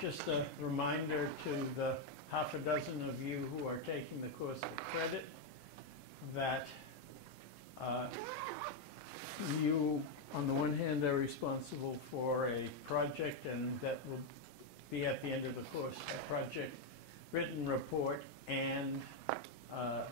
just a reminder to the half a dozen of you who are taking the course of credit that uh, you, on the one hand, are responsible for a project, and that will be at the end of the course, a project written report and uh,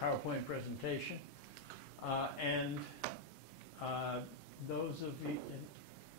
PowerPoint presentation. Uh, And uh, those of you,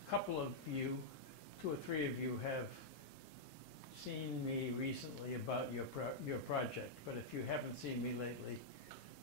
a couple of you, two or three of you have seen me recently about your, pro- your project, but if you haven't seen me lately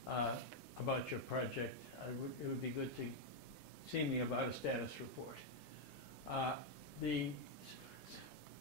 uh, about your project, would, it would be good to see me about a status report. Uh, The,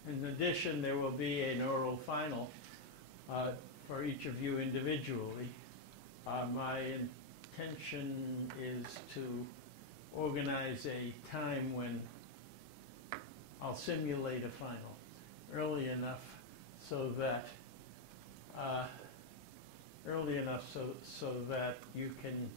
in addition, there will be an oral final uh, for each of you individually. Uh, My intention is to organize a time when I'll simulate a final early enough so that, uh, early enough so, so that you can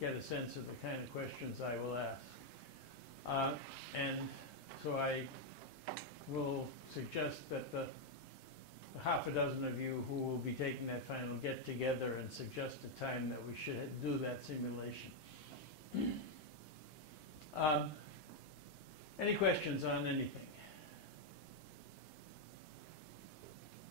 get a sense of the kind of questions I will ask. Uh, And so I will suggest that the half a dozen of you who will be taking that final get together and suggest a time that we should do that simulation. Um, Any questions on anything?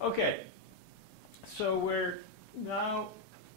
Okay, so we're now,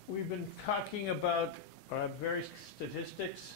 we've been talking about uh, various statistics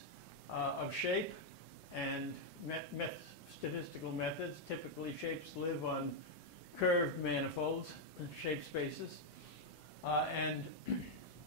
uh, of shape and met- met- statistical methods. Typically, shapes live on curved manifolds, shape spaces. Uh, And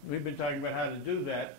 we've been talking about how to do that.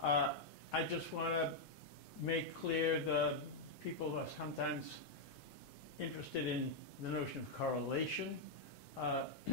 Uh, I just want to make clear the people are sometimes interested in the notion of correlation. Uh,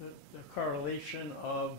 The the correlation of,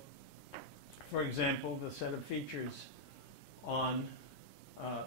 for example, the set of features on, uh,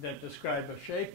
that describe a shape.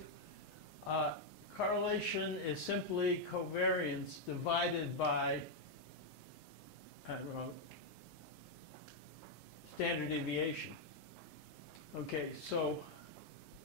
Uh, Correlation is simply covariance divided by, wrote, standard deviation. Okay, so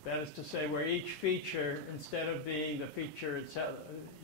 that is to say where each feature, instead of being the feature itself,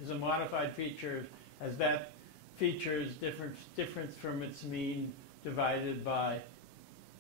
is a modified feature, as that feature's different, difference from its mean divided by,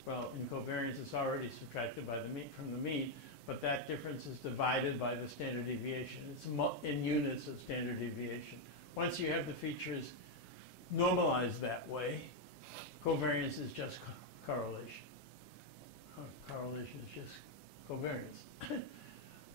well, in covariance, it's already subtracted by the mean, from the mean, but that difference is divided by the standard deviation. It's in units of standard deviation. Once you have the features normalized that way, covariance is just co- correlation. Correlation is just covariance.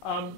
Um,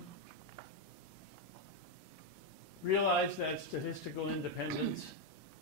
Realize that statistical independence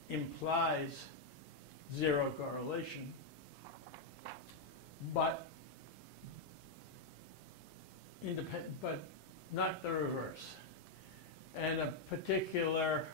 implies zero correlation, but but not the reverse. And a particular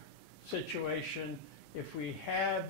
situation, if we have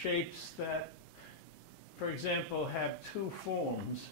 shapes that, for example, have two forms,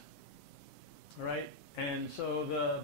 right? And so the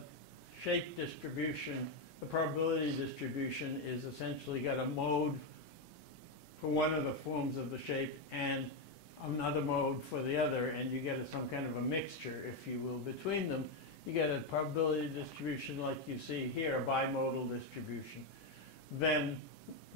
shape distribution, the probability distribution is essentially got a mode for one of the forms of the shape and another mode for the other, and you get a- some kind of a mixture, if you will, between them. You get a probability distribution like you see here, a bimodal distribution. Then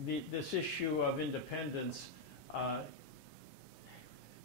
the, this issue of independence uh,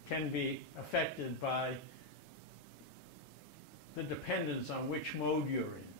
can be affected by the dependence on which mode you're in.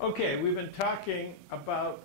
Okay, we've been talking about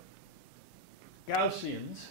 Gaussians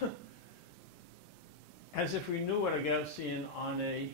as if we knew what a Gaussian on a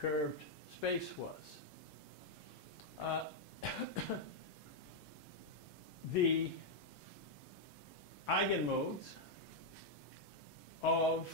curved space was. Uh, the eigenmodes of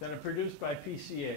that are produced by PCA,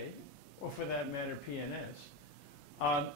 or for that matter PNS, um,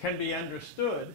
can be understood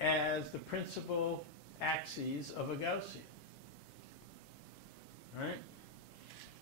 as the principal axes of a Gaussian. Right?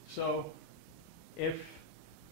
So if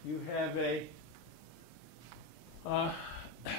you have a uh,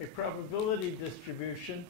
a probability distribution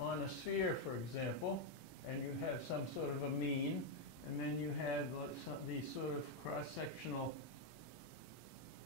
on a sphere, for example, and you have some sort of a mean, and then you have some- these sort of cross-sectional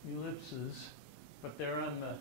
ellipses, but they're on the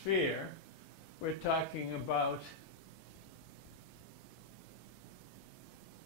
sphere, we're talking about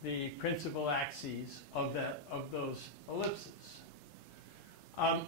the principal axes of that, of those ellipses. Um,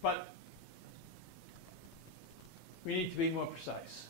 But we need to be more precise.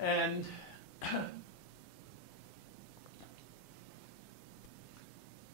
And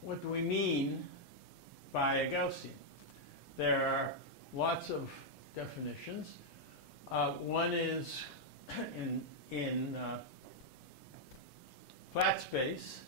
what do we mean by a Gaussian? There are lots of definitions. Uh, one is in, in uh, flat space.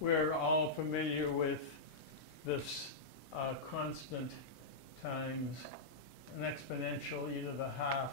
We're all familiar with this uh, constant times an exponential e to the half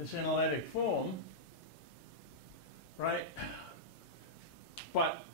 this analytic form, right? But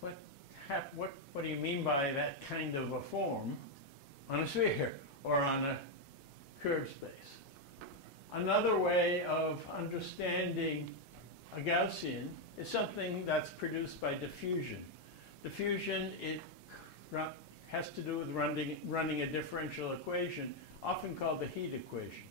what, what, what do you mean by that kind of a form on a sphere or on a curved space? Another way of understanding a Gaussian is something that's produced by diffusion. Diffusion, it has to do with running, running a differential equation, often called the heat equation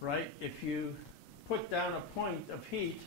right? If you put down a point of heat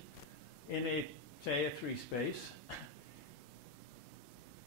in a, say, a three space,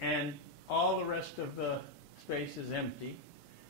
and all the rest of the space is empty,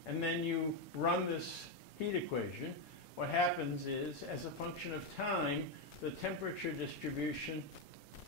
and then you run this heat equation, what happens is, as a function of time, the temperature distribution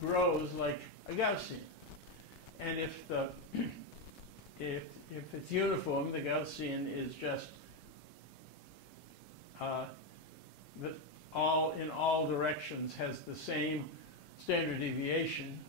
grows like a Gaussian. And if the if if it's uniform, the Gaussian is just uh, that all, in all directions has the same standard deviation,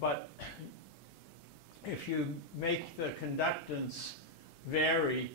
but if you make the conductance vary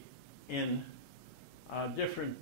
in uh, different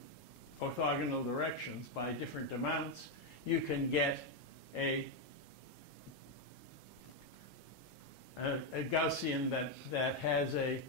orthogonal directions by different amounts, you can get a, a, a Gaussian that, that has a,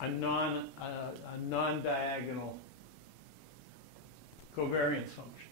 a non, a, a non-diagonal covariance function.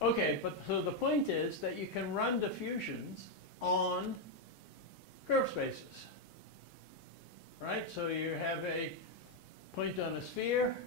Okay, but so the point is that you can run diffusions on curve spaces. Right? So you have a point on a sphere,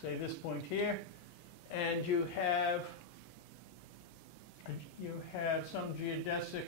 say this point here, and you have you have some geodesic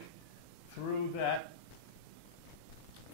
through that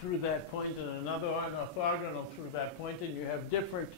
through that point and another orthogonal through that point, and you have different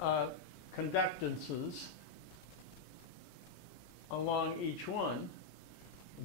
uh, conductances along each one,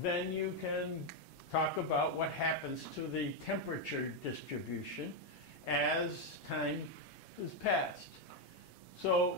then you can talk about what happens to the temperature distribution as time is passed. So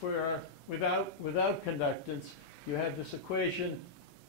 for without without conductance, you have this equation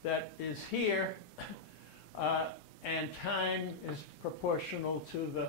that is here. Uh, and time is proportional to the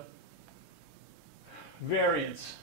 variance.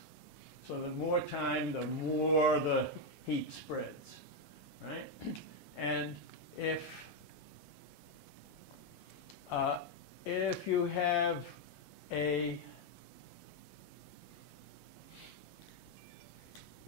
So the more time, the more the heat spreads, right? And if uh, if you have a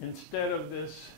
instead of this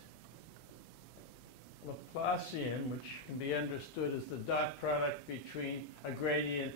Laplacian, which can be understood as the dot product between a gradient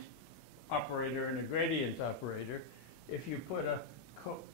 operator and a gradient operator, if you put a,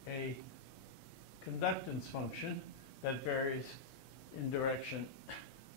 a conductance function that varies in direction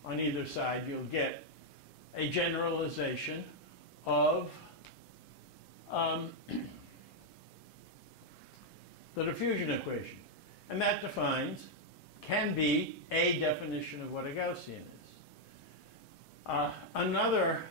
on either side, you'll get a generalization of um, the diffusion equation. And that defines can be a definition of what a Gaussian is. Uh, another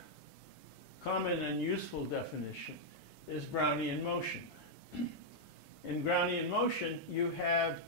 common and useful definition is Brownian motion. In Brownian motion, you have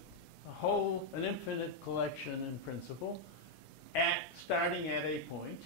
a whole, an infinite collection in principle, at, starting at a point,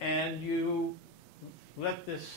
and you let this,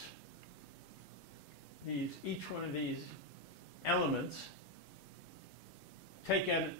these, each one of these elements take an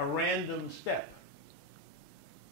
a random step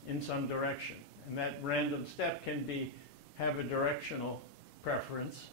in some direction. And that random step can be, have a directional preference.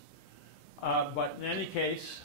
Uh, but in any case,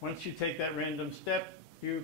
once you take that random step, you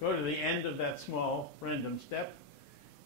go to the end of that small random step,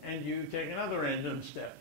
and you take another random step.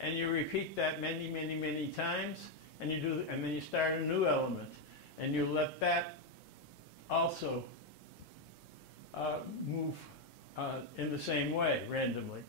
And you repeat that many, many, many times, and you do, and then you start a new element, and you let that also uh, move uh, in the same way randomly.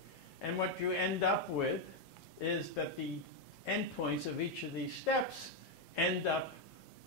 And what you end up with is that the endpoints of each of these steps end up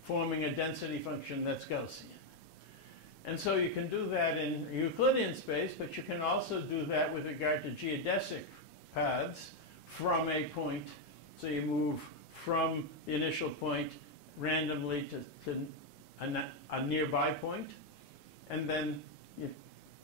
forming a density function that's Gaussian. And so you can do that in Euclidean space, but you can also do that with regard to geodesic paths from a point. So you move from the initial point randomly to, to a, a nearby point, and then you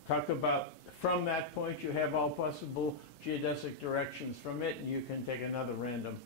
talk about from that point you have all possible geodesic directions from it, and you can take another random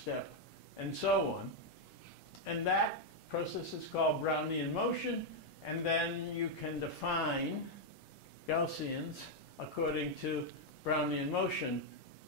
step, and so on. And that process is called Brownian motion, and then you can define Gaussians according to Brownian motion,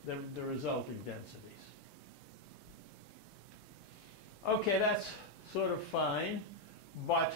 the, the resulting densities. Okay, that's sort of fine, but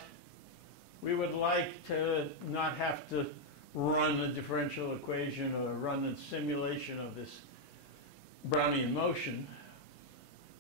we would like to not have to run a differential equation or run a simulation of this Brownian motion.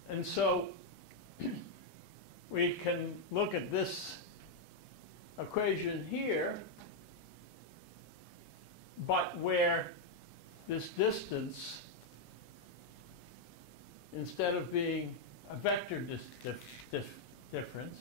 And so we can look at this equation here, but where this distance, instead of being a vector dif dif difference,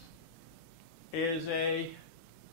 is a,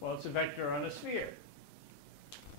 well, it's a vector on a sphere,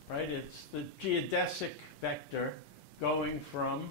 right? It's the geodesic vector going from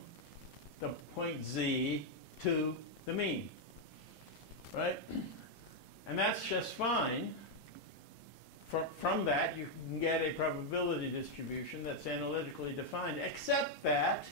the point z to the mean, right? And that's just fine. From, from that, you can get a probability distribution that's analytically defined, except that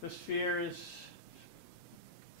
the sphere is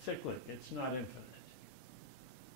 cyclic. It's not infinite,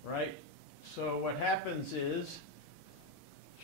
right? So what happens is,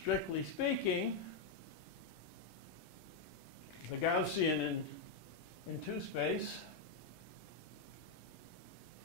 strictly speaking, the Gaussian in, in two space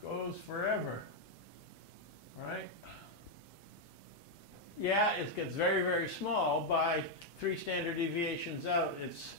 goes forever, right? Yeah, it gets very, very small. By three standard deviations out, it's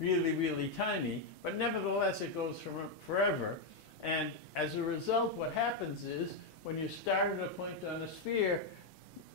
really, really tiny. But nevertheless, it goes from forever. And as a result, what happens is when you start at a point on a sphere,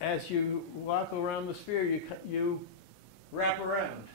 as you walk around the sphere, you, you wrap around.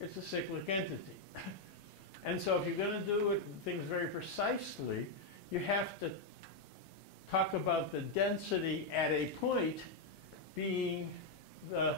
It's a cyclic entity. and so if you're going to do it, things very precisely, you have to talk about the density at a point being the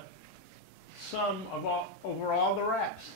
sum of all, over all the wraps.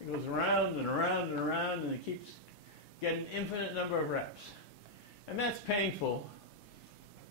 It goes around and around and around and it keeps getting infinite number of wraps. And that's painful.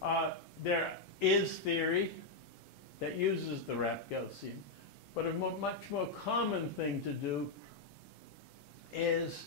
Uh, there is theory that uses the wrap Gaussian, but a mo much more common thing to do is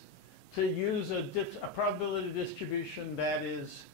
to use a, a probability distribution that is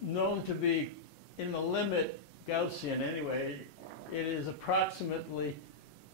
known to be in the limit Gaussian anyway. It is approximately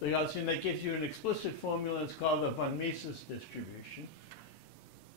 the Gaussian that gives you an explicit formula. It's called the von Mises distribution.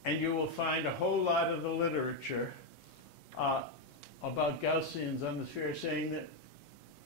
And you will find a whole lot of the literature uh, about Gaussians on the sphere saying that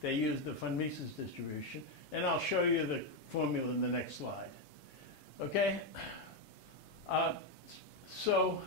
they use the von Mises distribution. And I'll show you the formula in the next slide. Okay? Uh, so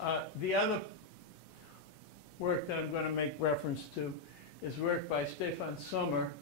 uh, the other work that I'm going to make reference to is work by Stefan Sommer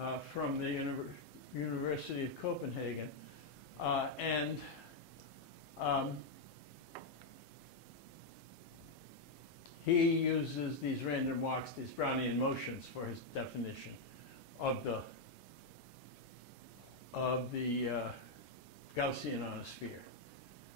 uh, from the Uni University of Copenhagen. Uh, and um, he uses these random walks, these Brownian motions for his definition of the of the uh, Gaussian on a sphere.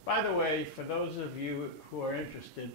By the way, for those of you who are interested,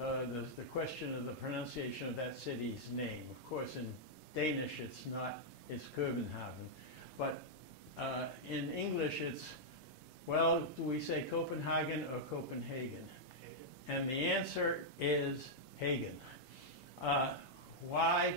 uh, there's the question of the pronunciation of that city's name. Of course, in Danish, it's not, it's Copenhagen. But uh, in English, it's, well, do we say Copenhagen or Copenhagen? And the answer is Hagen. Uh, why?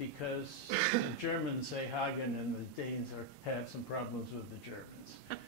because the Germans say Hagen and the Danes are, have some problems with the Germans.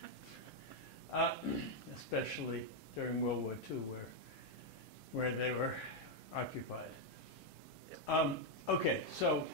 Uh, especially during World War II where, where they were occupied. Um, okay, so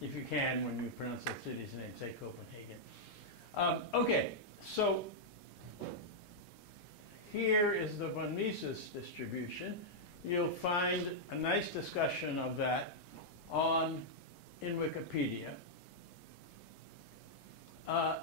if you can, when you pronounce the city's name, say Copenhagen. Um, okay, so here is the von Mises distribution. You'll find a nice discussion of that on in Wikipedia. Uh,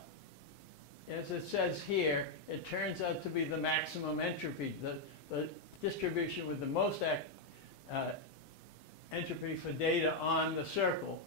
as it says here, it turns out to be the maximum entropy, the, the distribution with the most ac- uh, entropy for data on the circle,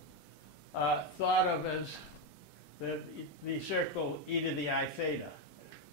uh, thought of as the, the circle e to the i theta,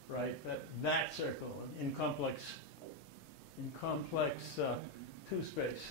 right? That, that circle in complex, in complex uh, two space.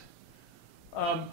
Um,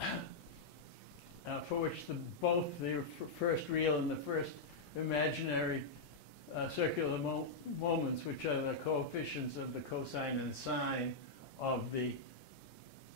uh, for which the, both the first real and the first imaginary uh, circular mo- moments, which are the coefficients of the cosine and sine of the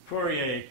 Fourier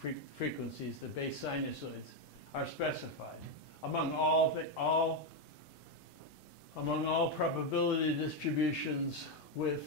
fre- frequencies, the base sinusoids, are specified among all the, all among all probability distributions with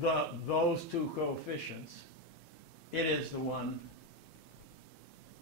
the, those two coefficients. It is the one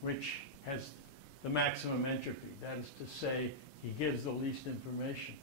which has the maximum entropy. That is to say, he gives the least information.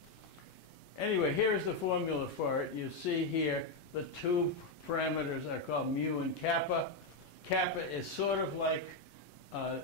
Anyway, here's the formula for it. You see here the two parameters are called mu and kappa. Kappa is sort of like uh,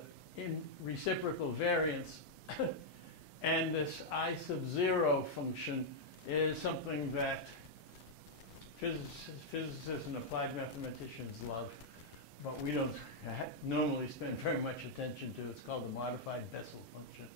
in reciprocal variance, and this I sub zero function is something that physicists, and applied mathematicians love, but we don't normally spend very much attention to. It's called the modified Bessel function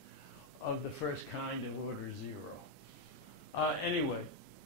of the first kind of order zero. Uh, anyway,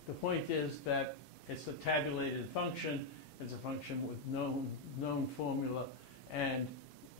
the point is that it's a tabulated function. It's a function with known, known formula, and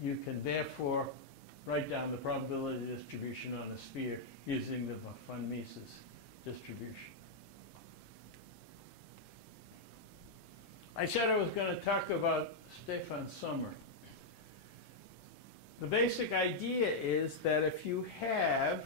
you can therefore write down the probability distribution on a sphere using the von Mises distribution. I said I was going to talk about Stefan Sommer. The basic idea is that if you have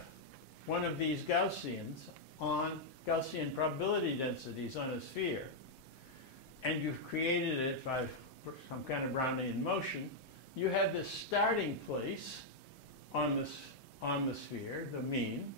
one of these Gaussians on Gaussian probability densities on a sphere, and you've created it by some kind of Brownian motion, you have this starting place on this on the sphere, the mean,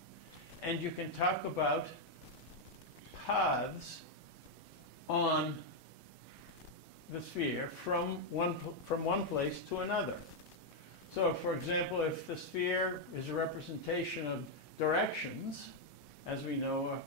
and you can talk about paths on the sphere from one from one place to another. So, for example, if the sphere is a representation of directions, as we know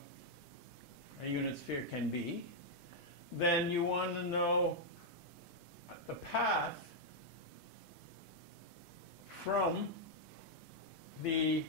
a, a unit sphere can be, then you want to know the path from the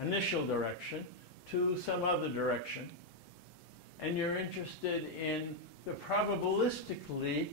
initial direction to some other direction, and you're interested in the probabilistically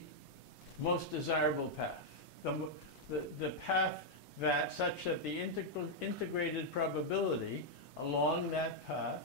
most desirable path, the, the, the path that such that the integral, integrated probability along that path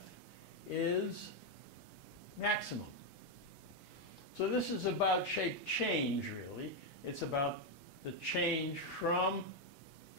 is maximum. So this is about shape change, really. It's about the change from,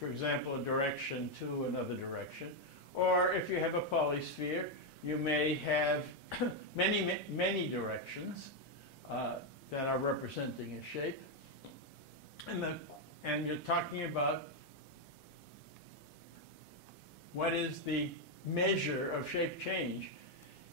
for example, a direction to another direction. Or if you have a polysphere, you may have many, many directions uh, that are representing a shape. And, the, and you're talking about what is the measure of shape change.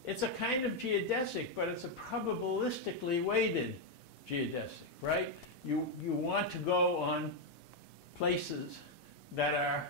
It's a kind of geodesic, but it's a probabilistically weighted geodesic, right? You, you want to go on places that are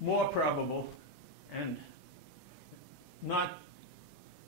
more probable and not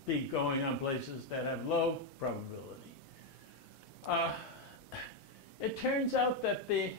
be going on places that have low probability. Uh, it turns out that the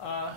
uh,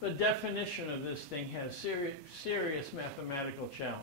the definition of this thing has seri- serious mathematical challenge.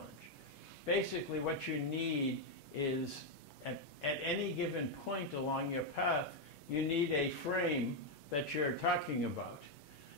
Basically, what you need is at, at any given point along your path, you need a frame that you're talking about.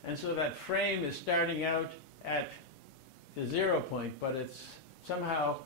And so that frame is starting out at the zero point, but it's somehow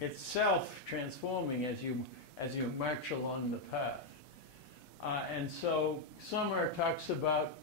itself transforming as you as you march along the path. Uh, and so Sommer talks about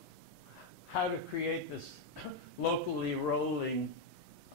how to create this locally rolling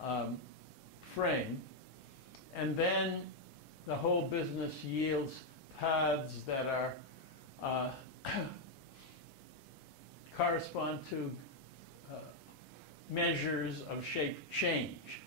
um, frame. And then the whole business yields paths that are uh, correspond to uh, measures of shape change.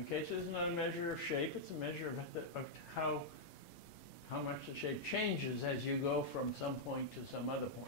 Okay, so it's not a measure of shape, it's a measure of, the, of how, how much the shape changes as you go from some point to some other point.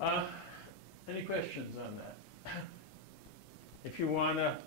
Uh, any questions on that? If you want to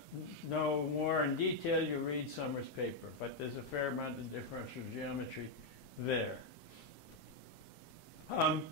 know more in detail, you read Sommer's paper, but there's a fair amount of differential geometry there. Um,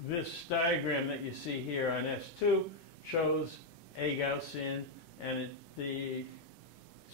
this diagram that you see here on S2 shows a Gaussian, and it, the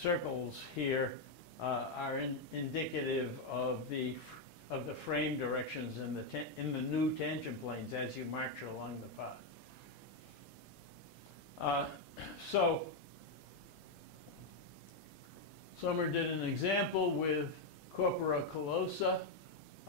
circles here uh, are in, indicative of the of the frame directions in the in the new tangent planes as you march along the path. Uh, so Sommer did an example with corpora callosa.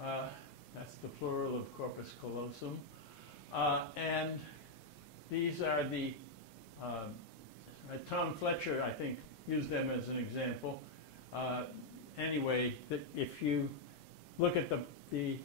Uh, that's the plural of corpus callosum. Uh, and these are the, um, uh, Tom Fletcher, I think, used them as an example. Uh, anyway, if you look at the, the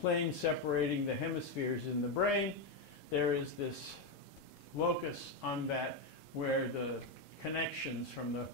plane separating the hemispheres in the brain, there is this locus on that where the connections from the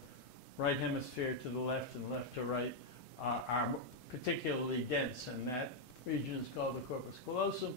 right hemisphere to the left and left to right uh, are particularly dense, and that region is called the corpus callosum.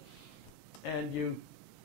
And you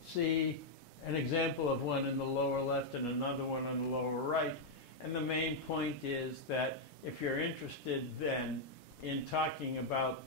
see an example of one in the lower left and another one on the lower right. And the main point is that if you're interested then in talking about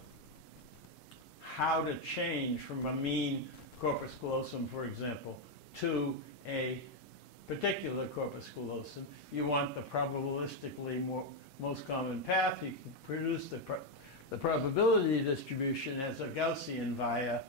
how to change from a mean corpus callosum, for example, to a particular corpus callosum, you want the probabilistically more, most common path. You can produce the, the probability distribution as a Gaussian via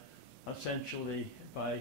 essentially by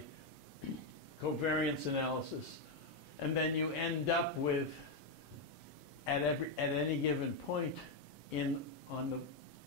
covariance analysis. And then you end up with, at, every, at any given point in, on the,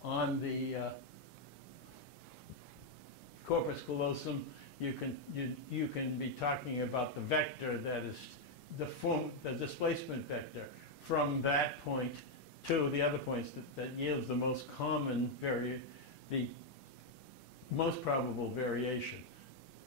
on the uh, corpus callosum, you can, you, you can be talking about the vector that is the, form, the displacement vector from that point to the other points that, that yields the most common vari the most probable variation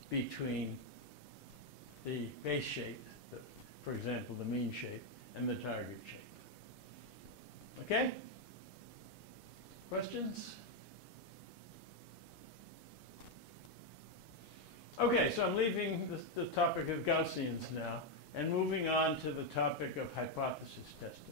between the base shape, the, for example, the mean shape, and the target shape. Okay? Questions? Okay, so I'm leaving the, the topic of Gaussians now and moving on to the topic of hypothesis testing.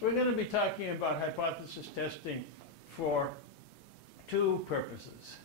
We're going to be talking about hypothesis testing for two purposes.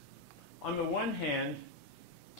On the one hand,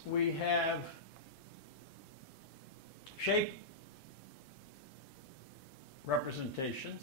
we have shape representations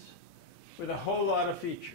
with a whole lot of features,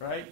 right?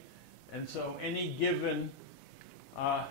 And so any given uh,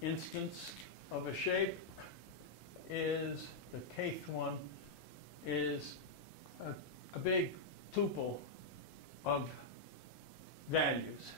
instance of a shape is, the kth one, is a, a big tuple of values.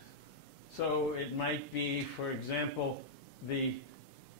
So it might be, for example, the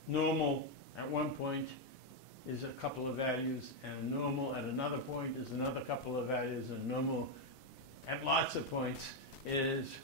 normal at one point is a couple of values, and normal at another point is another couple of values, and normal at lots of points is,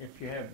if you have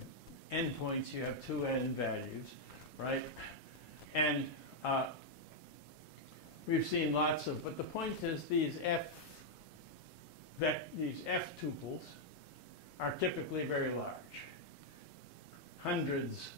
n points, you have two n values, right? And uh, we've seen lots of, but the point is these F, these F tuples are typically very large. Hundreds,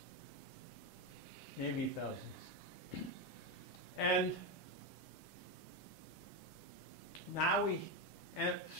maybe thousands. And now we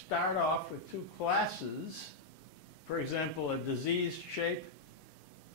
start off with two classes, for example, a diseased shape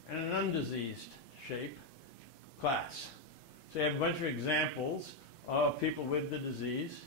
and an undiseased shape class. So you have a bunch of examples of people with the disease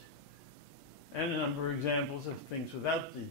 and a number of examples of things without the,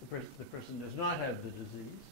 the, pers the person does not have the disease.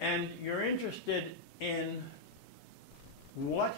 And you're interested in what,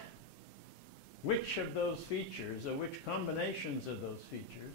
which of those features or which combinations of those features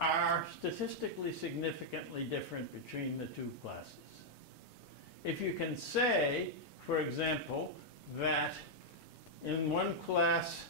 are statistically significantly different between the two classes. if you can say, for example, that in one class,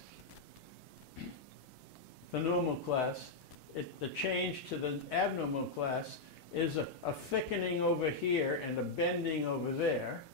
the normal class, it, the change to the abnormal class is a, a thickening over here and a bending over there,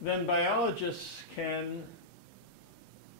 then biologists can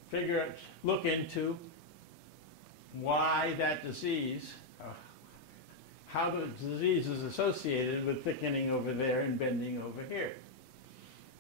figure out, look into why that disease, uh, how the disease is associated with thickening over there and bending over here.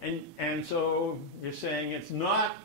And, and so you're saying it's not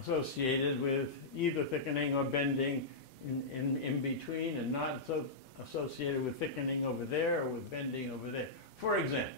associated with either thickening or bending in, in, in between and not so associated with thickening over there or with bending over there. For example,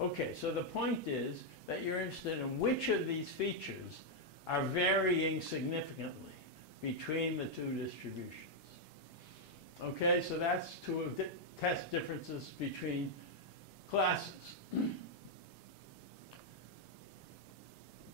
okay, so the point is that you're interested in which of these features are varying significantly between the two distributions. Okay, so that's to di test differences between classes.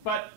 but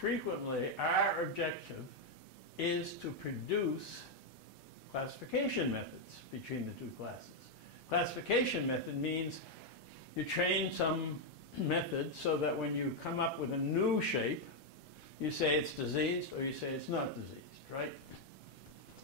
frequently our objective is to produce classification methods between the two classes. Classification method means you train some method so that when you come up with a new shape, you say it's diseased or you say it's not diseased, right?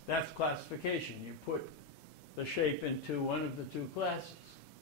That's classification. You put the shape into one of the two classes.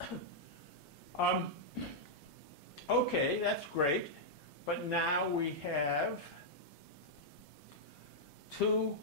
um, okay, that's great, but now we have two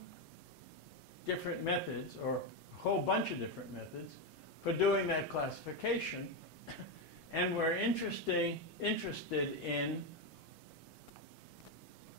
different methods, or a whole bunch of different methods, for doing that classification, and we're interesting, interested in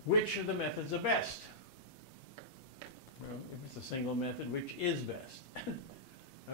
which of the methods are best. Well, if it's a single method, which is best?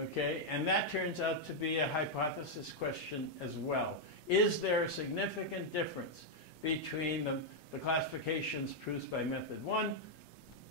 okay, and that turns out to be a hypothesis question as well. Is there a significant difference between the, the classifications produced by method one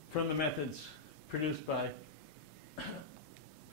from the methods produced by,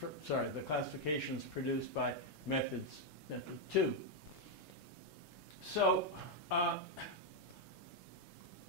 for, sorry, the classifications produced by methods, method two? So, uh,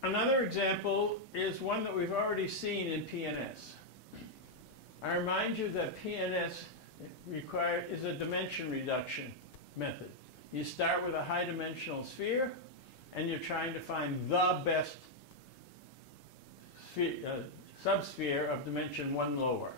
Another example is one that we've already seen in PNS. I remind you that PNS require, is a dimension reduction method. You start with a high dimensional sphere, and you're trying to find the best sphere, uh, subsphere of dimension one lower,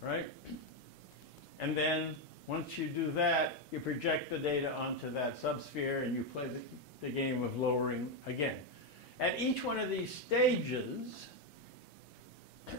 right? And then once you do that, you project the data onto that subsphere, and you play the, the game of lowering again. At each one of these stages,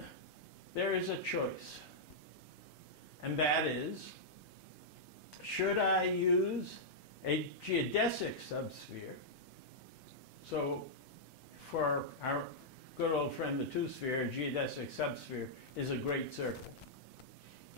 there is a choice. And that is, should I use a geodesic subsphere? So for our good old friend the two-sphere, a geodesic subsphere is a great circle.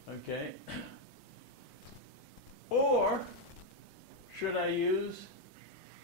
Okay? Or should I use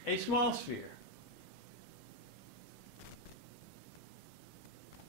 a small sphere?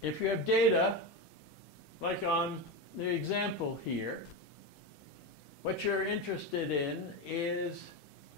If you have data, like on the example here, what you're interested in is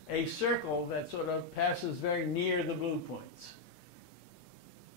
a circle that sort of passes very near the blue points.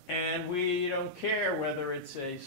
And we don't care whether it's a,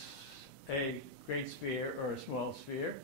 a great sphere or a small sphere.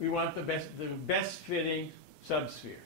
We want the best, the best fitting subsphere.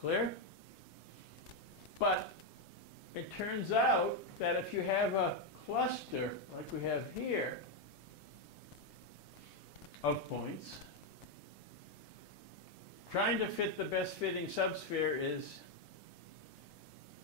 Clear? But it turns out that if you have a cluster, like we have here, of points, trying to fit the best fitting subsphere is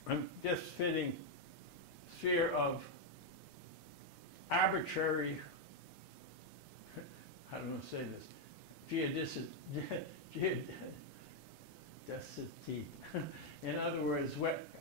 I'm just fitting sphere of arbitrary, how do I say this, geodicity. In other words,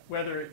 whether it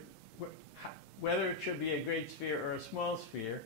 whether it should be a great sphere or a small sphere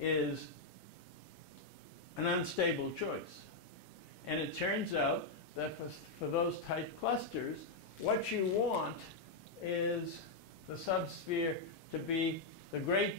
is an unstable choice. And it turns out that for, for those tight clusters, what you want is the subsphere to be the great,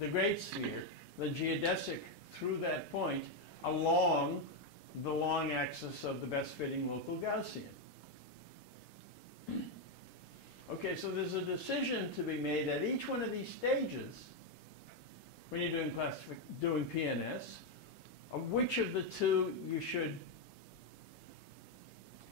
the great sphere, the geodesic through that point along the long axis of the best fitting local Gaussian. Okay, so there's a decision to be made at each one of these stages when you're doing, doing PNS of which of the two you should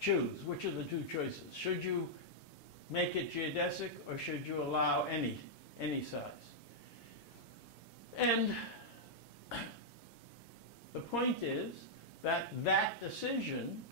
choose? Which are the two choices? Should you make it geodesic or should you allow any, any size? And the point is that that decision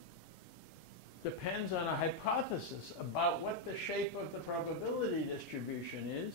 depends on a hypothesis about what the shape of the probability distribution is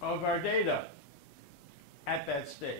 of our data at that stage.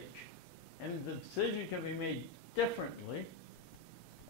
And the decision can be made differently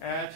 at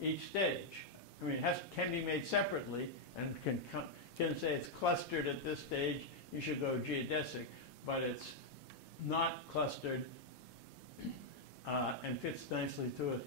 each stage. I mean, it has, can be made separately and can, can say it's clustered at this stage, you should go geodesic, but it's not clustered uh, and fits nicely to a,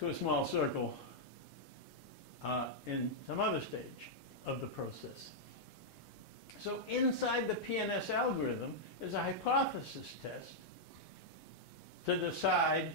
to a small circle uh, in some other stage of the process. So inside the PNS algorithm is a hypothesis test to decide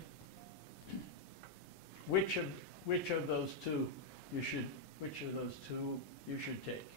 which of, which of those two you should, which of those two you should take.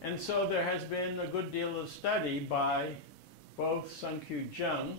And so there has been a good deal of study by both Sungkyu Jung,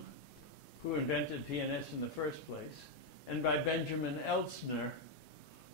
who invented PNS in the first place, and by Benjamin Eltzner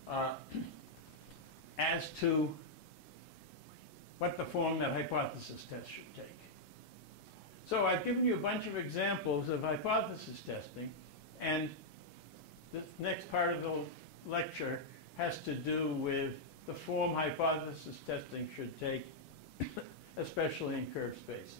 uh, as to what the form that hypothesis test should take. So I've given you a bunch of examples of hypothesis testing, and the next part of the lecture has to do with the form hypothesis testing should take, especially in curved spaces.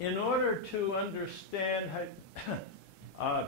In order to understand uh,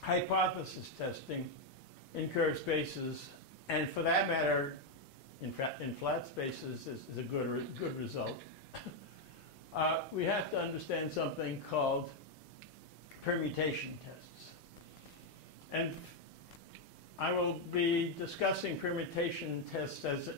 hypothesis testing in curved spaces, and for that matter, in, in flat spaces is, is a good, re good result. uh, we have to understand something called permutation tests. And I will be discussing permutation tests as a,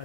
a,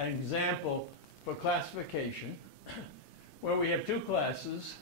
an example for classification, where we have two classes.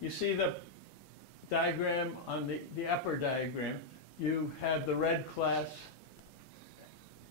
You see the diagram on the, the upper diagram. You have the red class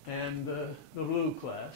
and the, the blue class.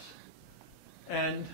And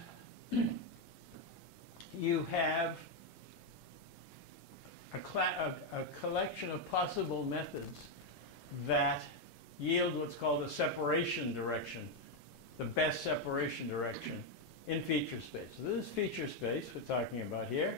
you have a, a, a, collection of possible methods that yield what's called a separation direction, the best separation direction in feature space. So this is feature space we're talking about here.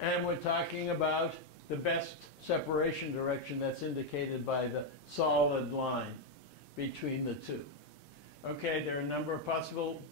And we're talking about the best separation direction that's indicated by the solid line between the two. Okay, there are a number of possible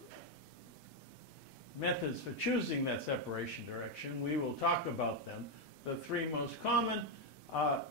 methods for choosing that separation direction. We will talk about them. The three most common uh,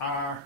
are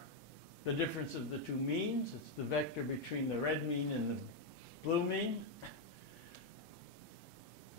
the difference of the two means. It's the vector between the red mean and the blue mean.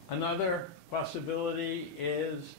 Another possibility is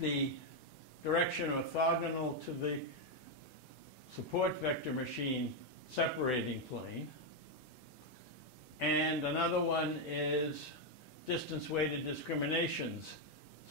the direction orthogonal to the support vector machine separating plane. And another one is distance weighted discriminations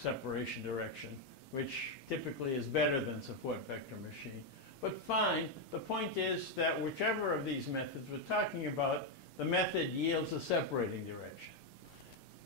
separation direction, which typically is better than support vector machine. But fine, the point is that whichever of these methods we're talking about, the method yields a separating direction.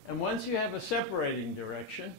And once you have a separating direction,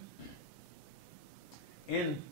in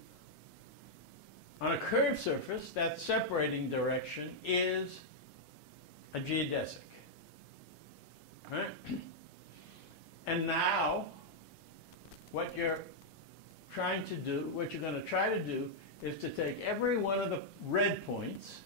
on a curved surface, that separating direction is a geodesic. Right? And now, what you're trying to do, what you're going to try to do, is to take every one of the red points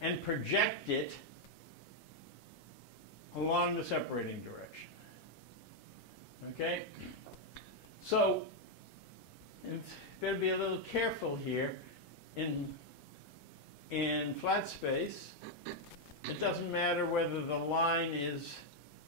and project it along the separating direction. Okay? So, better be a little careful here. In, in flat space, it doesn't matter whether the line is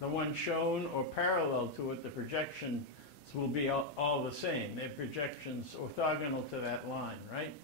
the one shown or parallel to it, the projections will be all, all the same. They're projections orthogonal to that line, right?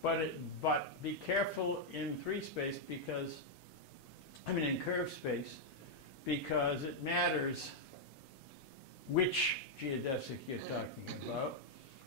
But, it, but be careful in three space because, I mean in curved space, because it matters which geodesic you're talking about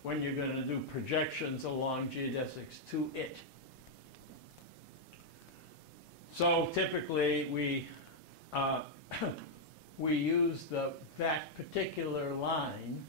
when you're going to do projections along geodesics to it. So typically we uh, we use the, that particular line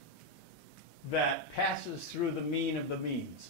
that passes through the mean of the means.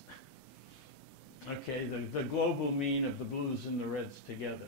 Okay, the, the global mean of the blues and the reds together.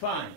Fine.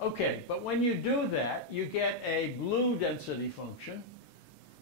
Okay, but when you do that, you get a blue density function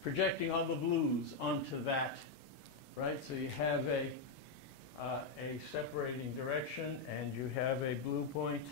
projecting all the blues onto that, right? So you have a, uh, a separating direction and you have a blue point.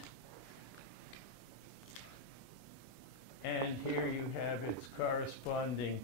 And here you have its corresponding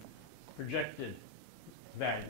projected value,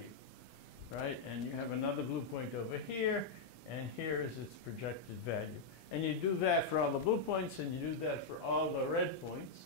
right? And you have another blue point over here, and here is its projected value. And you do that for all the blue points, and you do that for all the red points.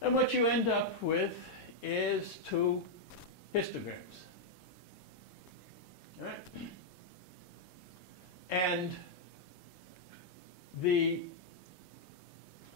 And what you end up with is two histograms. All right? And the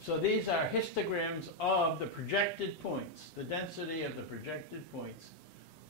so these are histograms of the projected points, the density of the projected points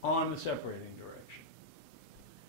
on the separating direction.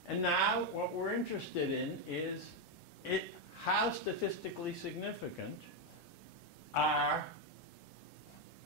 And now what we're interested in is it, how statistically significant are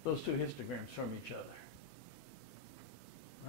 those two histograms from each other?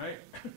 Right?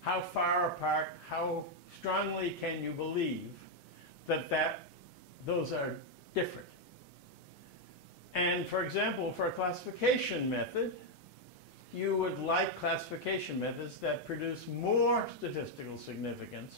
how far apart, how strongly can you believe that, that those are different? And for example, for a classification method, you would like classification methods that produce more statistical significance.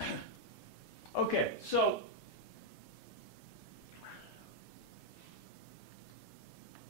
okay, so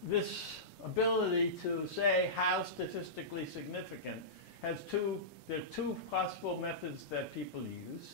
this ability to say how statistically significant has two, there are two possible methods that people use.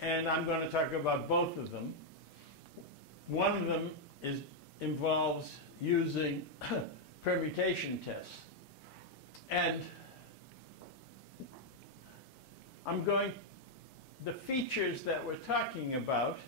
And I'm going to talk about both of them. One of them is, involves using permutation tests. And I'm going, the features that we're talking about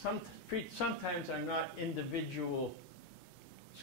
some, sometimes are not individual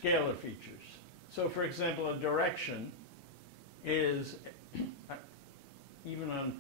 scalar features. So for example, a direction is, even on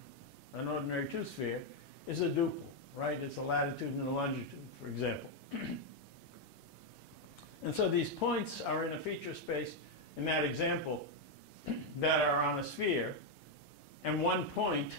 an ordinary two-sphere, is a duple, right? It's a latitude and a longitude, for example. and so these points are in a feature space, in that example, that are on a sphere, and one point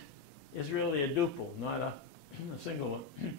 is really a duple, not a, a single one.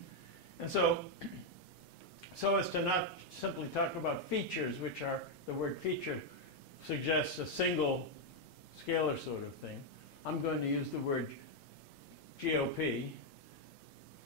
and so, so as to not simply talk about features, which are, the word feature suggests a single scalar sort of thing, I'm going to use the word GOP,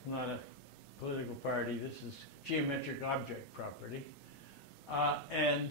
not a political party, this is geometric object property. Uh, and,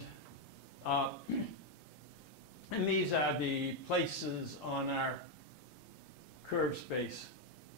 uh, and these are the places on our curve space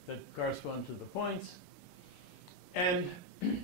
that correspond to the points. And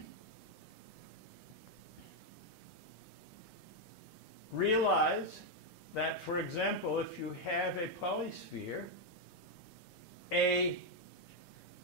realize that, for example, if you have a polysphere, a,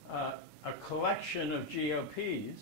uh, a collection of GOPs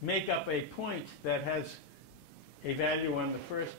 make up a point that has a value on the first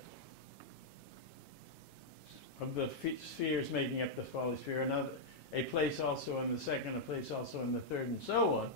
of the spheres making up the polysphere, another, a place also on the second, a place also on the third, and so on.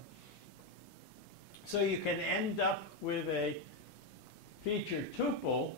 So you can end up with a feature tuple,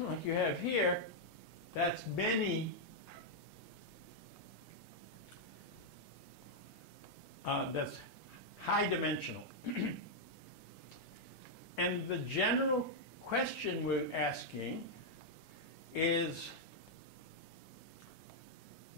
like you have here, that's many uh, that's high dimensional. and the general question we're asking is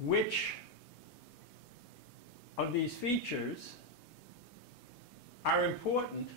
which of these features are important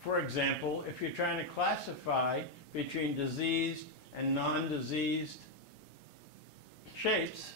for example, if you're trying to classify between diseased and non-diseased shapes,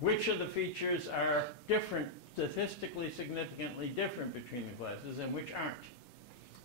which of the features are different, statistically significantly different between the classes and which aren't.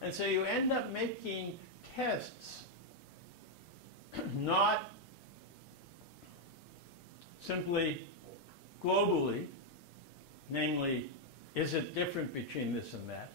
And so you end up making tests not simply globally, namely is it different between this and that?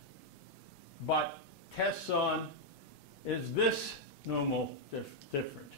But tests on, is this normal dif different?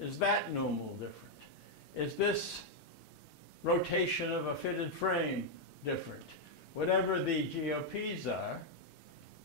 Is that normal different? Is this rotation of a fitted frame different. Whatever the GOPs are,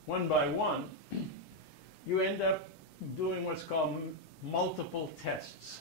one by one, you end up doing what's called multiple tests.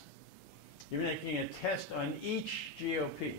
You're making a test on each GOP.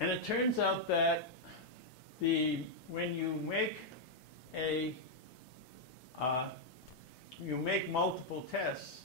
And it turns out that the, when you make a, uh, you make multiple tests,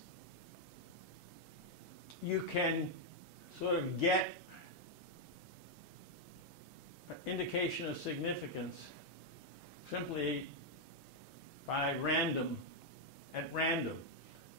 you can sort of get an indication of significance simply by random, at random,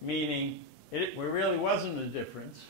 meaning it really wasn't a difference.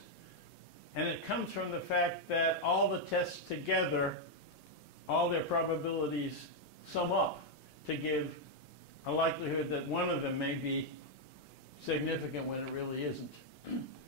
And it comes from the fact that all the tests together, all their probabilities sum up to give a likelihood that one of them may be significant when it really isn't.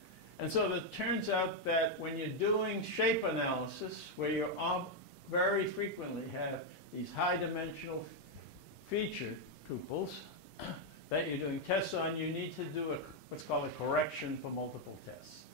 And so it turns out that when you're doing shape analysis, where you very frequently have these high dimensional feature tuples that you're doing tests on, you need to do a, what's called a correction for multiple tests.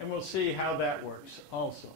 And we'll see how that works also.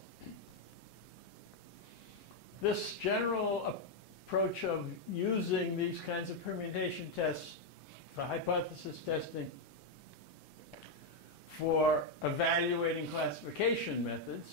This general approach of using these kinds of permutation tests for hypothesis testing for evaluating classification methods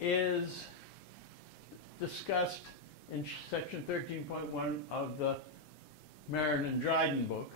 is discussed in section 13.1 of the Marron and Dryden book.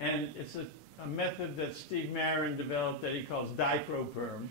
And it's a, a method that Steve Marron developed that he calls diproperm,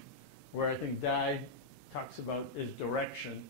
where I think di talks about is direction,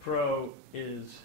pro is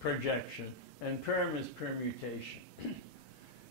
projection, and perm is permutation.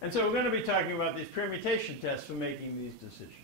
And so we're going to be talking about these permutation tests for making these decisions.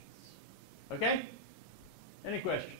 Okay? Any questions?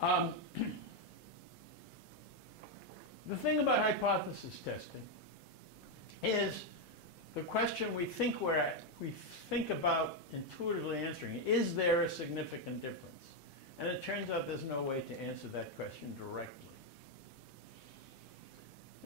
Um, the thing about hypothesis testing is the question we think we're at, we think about intuitively answering is there a significant difference? And it turns out there's no way to answer that question directly.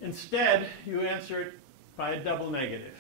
Instead, you answer it by a double negative.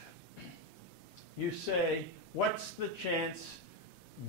You say, what's the chance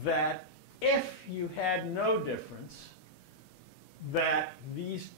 that if you had no difference, that these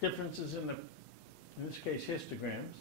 differences in the, in this case, histograms,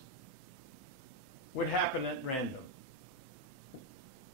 would happen at random?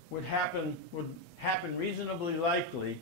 Would happen, would happen reasonably likely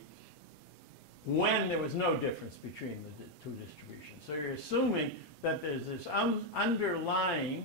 when there was no difference between the two distributions. So you're assuming that there's this un underlying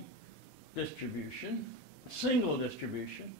distribution, single distribution,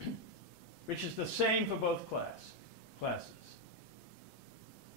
which is the same for both class, classes.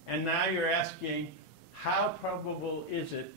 And now you're asking, how probable is it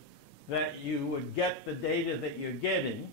that you would get the data that you're getting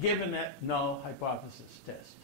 given that null hypothesis test?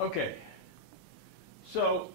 Okay, so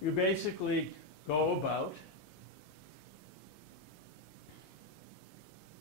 you basically go about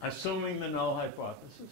assuming the null hypothesis.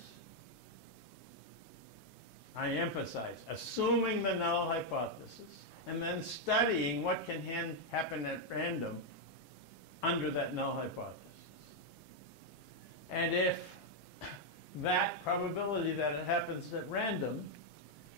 I emphasize, assuming the null hypothesis, and then studying what can happen at random under that null hypothesis. And if that probability that it happens at random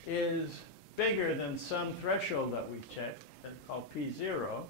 is bigger than some threshold that we check, called P0,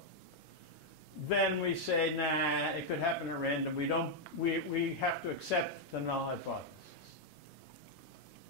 then we say, nah, it could happen at random. We don't, we, we have to accept the null hypothesis.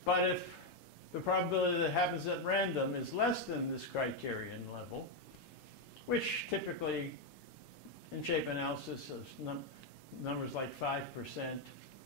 But if the probability that happens at random is less than this criterion level, which typically in shape analysis is num numbers like 5%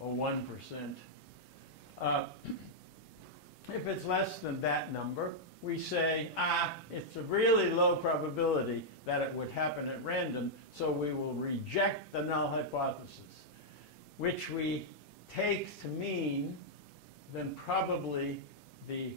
or 1%, uh, if it's less than that number, we say, ah, it's a really low probability that it would happen at random, so we will reject the null hypothesis, which we take to mean then probably the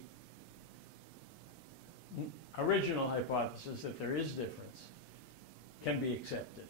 original hypothesis that there is difference can be accepted.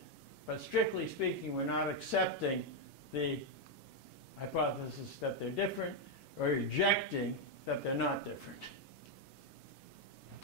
But strictly speaking, we're not accepting the hypothesis that they're different or rejecting that they're not different.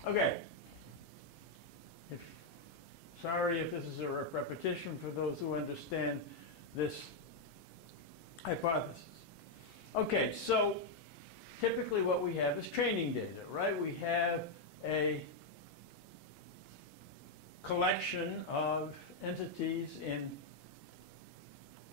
Okay. If sorry if this is a repetition for those who understand this hypothesis. Okay, so typically what we have is training data, right? We have a collection of entities in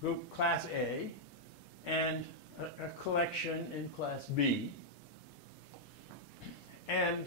group class A and a, a collection in class B. And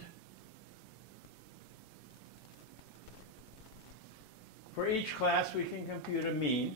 for each class, we can compute a mean.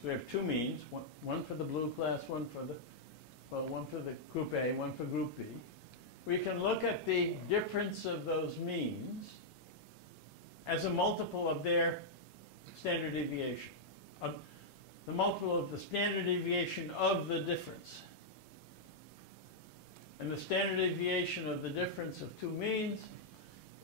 So we have two means, one, one for the blue class, one for the, well, one for the group A, one for group B. We can look at the difference of those means as a multiple of their standard deviation. Of the multiple of the standard deviation of the difference. And the standard deviation of the difference of two means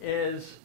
is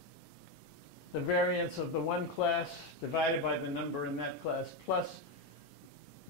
the variance of the one class divided by the number in that class plus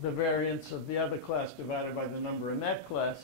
the variance of the other class divided by the number in that class.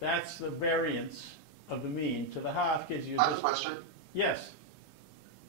That's the variance of the mean to the half gives you I have a question. Yes.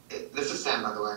It- This is Sam, by the way.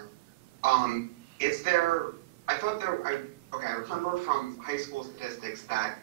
Um, is there? I thought there. I okay. I remember from high school statistics that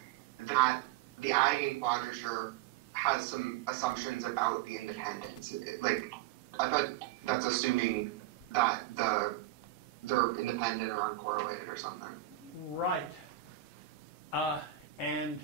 that the Iene quadrature has some assumptions about the independence. Like, I thought that's assuming that the they're independent or uncorrelated or something. Right. Uh, and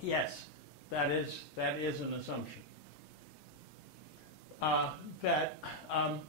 yes, that is, that is an assumption. Uh, that um,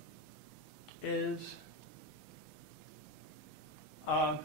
is uh,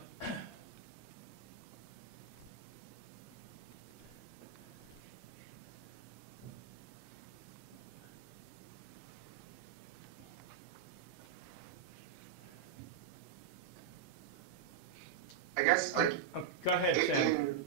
I guess like oh, go ahead, In, Sam. in-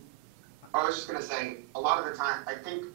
I was just gonna say, a lot of the time, I think,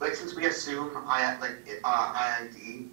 like since we assume I like uh, IID,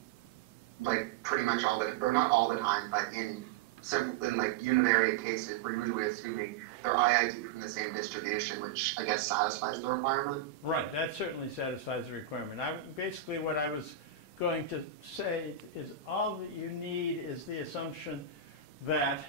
like pretty much all the, or not all the time, but in some in like univariate cases, we're usually assuming they're IID from the same distribution, which I guess satisfies the requirement. Right, that certainly satisfies the requirement. I, basically, what I was going to say is all that you need is the assumption that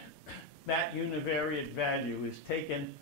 that univariate value is taken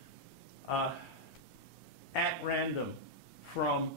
uh, at random from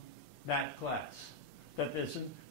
that class. That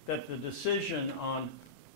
that the decision on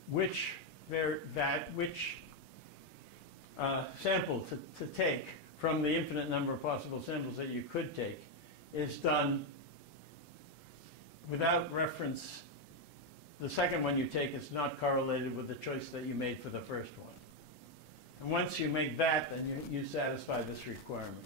which, va- which uh, sample to, to take from the infinite number of possible samples that you could take is done without reference. The second one you take is not correlated with the choice that you made for the first one. And once you make that, then you, you satisfy this requirement.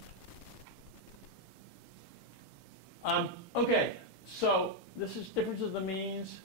Um, okay, so this is difference of the means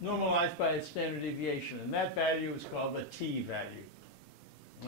normalized by its standard deviation, and that value is called the t value.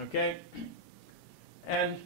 Okay? And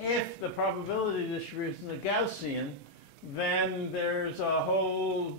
if the probability distribution is Gaussian, then there's a whole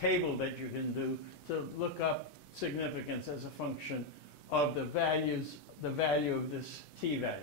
table that you can do to look up significance as a function of the values, the value of this t value.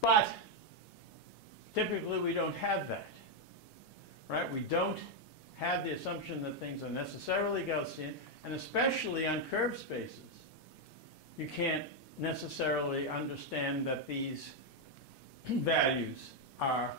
But typically we don't have that, right? We don't have the assumption that things are necessarily Gaussian, and especially on curved spaces. You can't necessarily understand that these values are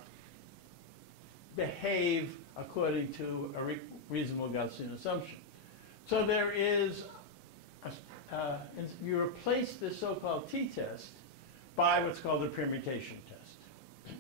behave according to a re- reasonable Gaussian assumption. So there is, a, uh, you replace this so-called t-test by what's called a permutation test.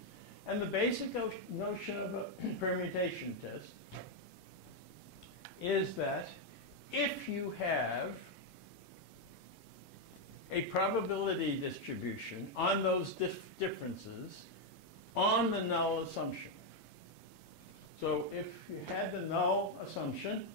And the basic no- notion of a permutation test is that if you have a probability distribution on those dif- differences on the null assumption. So if you had the null assumption,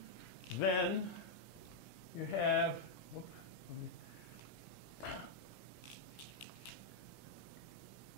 then you have,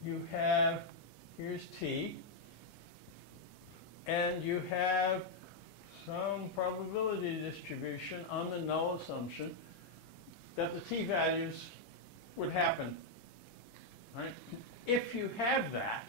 you have, here's t, and you have some probability distribution on the null assumption that the t-values would happen. Right? If you have that,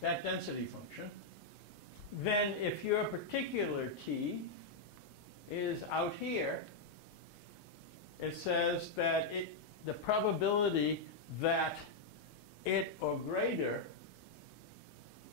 that density function, then if your particular t is out here. It says that it, the probability that it or greater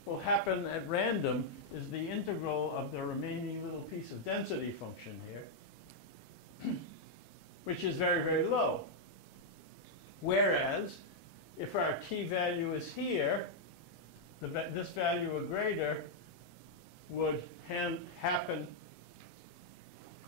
will happen at random is the integral of the remaining little piece of density function here, which is very, very low. Whereas, if our t value is here, the, this value or greater would happen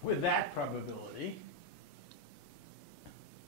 with that probability,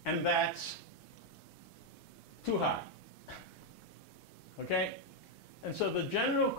and that's too high. Okay? And so the general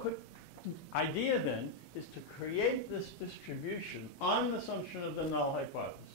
idea then is to create this distribution on the assumption of the null hypothesis,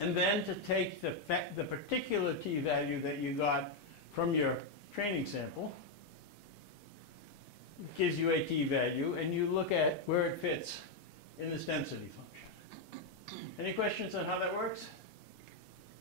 and then to take the, the particular t value that you got from your training sample, gives you a t value, and you look at where it fits in this density function. Any questions on how that works?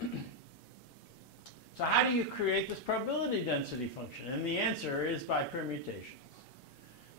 So how do you create this probability density function? And the answer is by permutations.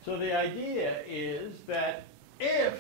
So the idea is that if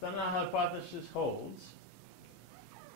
the null hypothesis holds,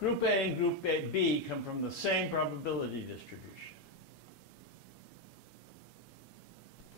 group A and group B come from the same probability distribution.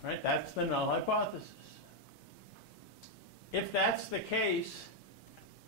Right? That's the null hypothesis. If that's the case,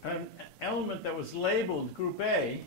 an element that was labeled group A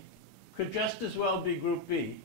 could just as well be group B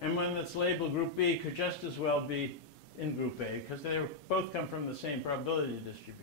and one that's labeled group B could just as well be in group A because they both come from the same probability distribution.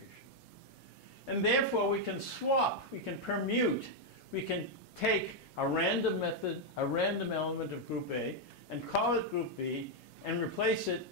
And therefore we can swap, we can permute, we can take a random method, a random element of group A and call it group B and replace it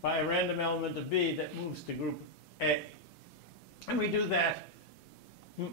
by a random element of B that moves to group A. And we do that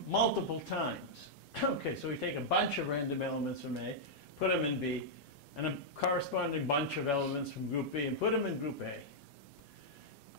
multiple times. okay, so we take a bunch of random elements from A, put them in B, and a corresponding bunch of elements from group B and put them in group A.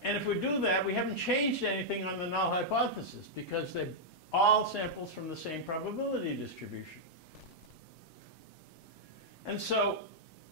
And if we do that, we haven't changed anything on the null hypothesis because they're all samples from the same probability distribution. And so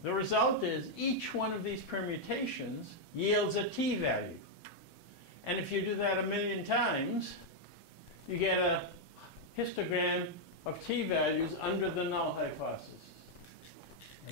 the result is each one of these permutations yields a t value. And if you do that a million times, you get a histogram of t values under the null hypothesis.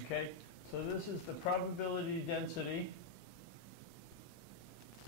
Okay, so this is the probability density,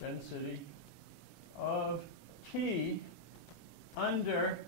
density of t under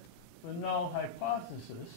the null hypothesis.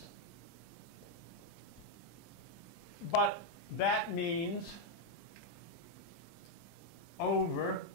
But that means over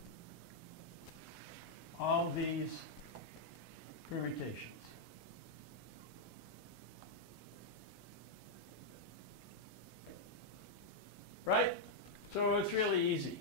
all these permutations. Right? So it's really easy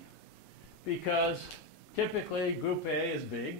because typically group A is big.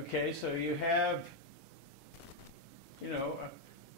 Okay, so you have, you know,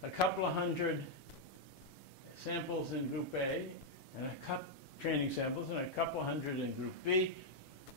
a, a couple of hundred samples in group A and a couple training samples and a couple hundred in group B.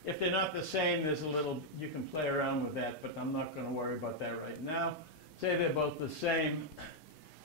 If they're not the same, there's a little, you can play around with that, but I'm not going to worry about that right now. Say they're both the same,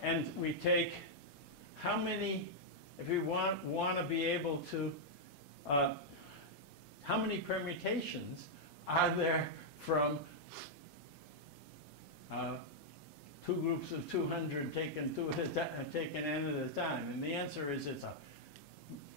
and we take how many, if we want, want to be able to, uh, how many permutations are there from uh, two groups of 200 taken, two taken n at a time? And the answer is it's a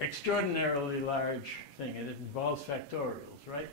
extraordinarily large thing. It involves factorials, right?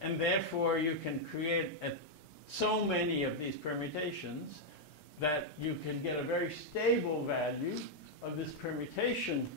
And therefore, you can create a, so many of these permutations that you can get a very stable value of this permutation,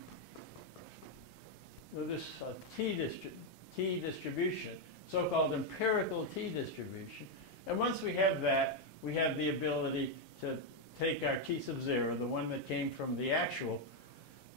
of this uh, t, distri- t distribution, so-called empirical t distribution. And once we have that, we have the ability to take our t sub 0, the one that came from the actual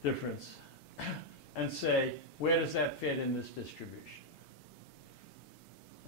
difference, and say, where does that fit in this distribution?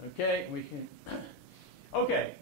Okay, we can, okay.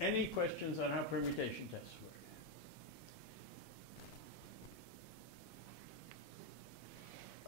Any questions on how permutation tests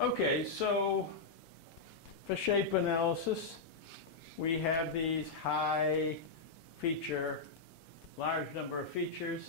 work? Okay, so for shape analysis, we have these high feature, large number of features.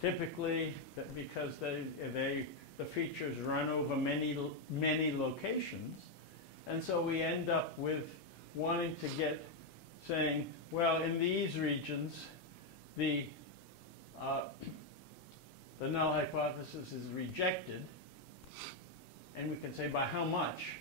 Typically, because they, they, the features run over many, many locations. And so we end up with wanting to get saying, well, in these regions, the, uh, the null hypothesis is rejected, and we can say by how much,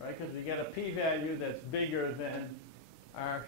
right? Because we get a p-value that's bigger than our,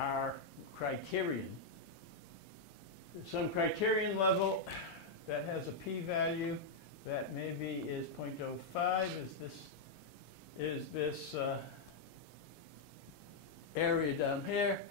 our criterion. Some criterion level that has a p-value that maybe is 0.05, is this, is this uh, area down here,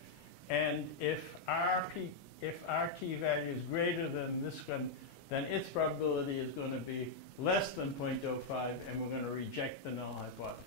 and if our p, if our t-value is greater than this one, then its probability is going to be less than 0.05, and we're going to reject the null hypothesis,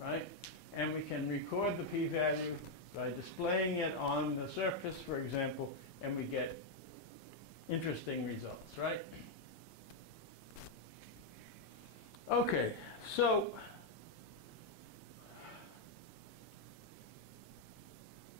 right? And we can record the p-value by displaying it on the surface, for example, and we get interesting results, right? Okay, so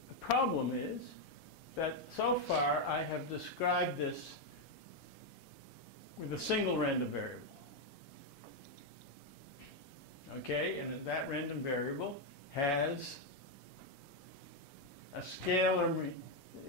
the problem is that so far I have described this with a single random variable. Okay, and that random variable has a scalar,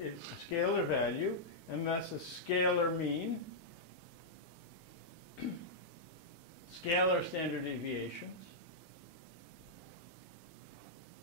a scalar value, and thus a scalar mean, scalar standard deviations.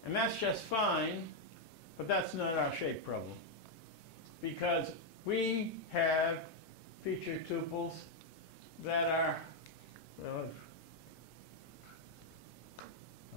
And that's just fine, but that's not our shape problem. Because we have feature tuples that are, well,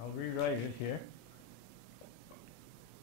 I'll rewrite it here,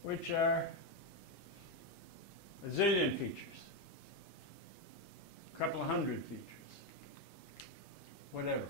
which are a zillion features, a couple of hundred features, whatever.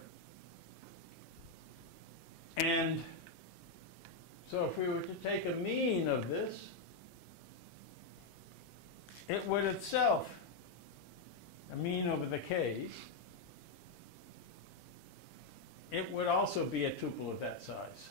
And so if we were to take a mean of this, it would itself, a mean over the k's, it would also be a tuple of that size.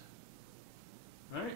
Right?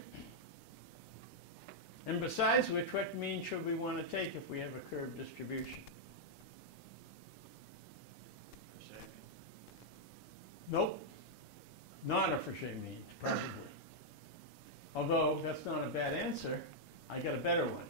And besides which, what mean should we want to take if we have a curved distribution? Nope. Not a Fréchet mean, probably. Although that's not a bad answer, I got a better one.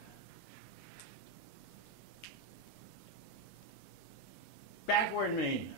Backward mean.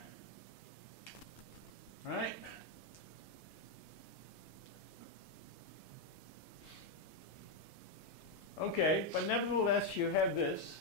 Right? Okay, but nevertheless, you have this,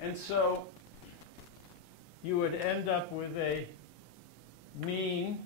and so you would end up with a mean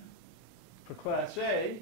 for class A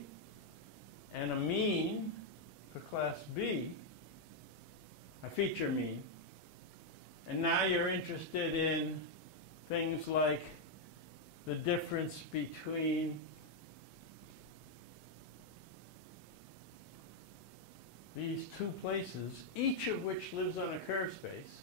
and a mean for class B, a feature mean. And now you're interested in things like the difference between these two places, each of which lives on a curve space.